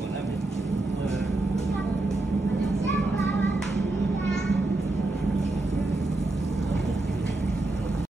我那边。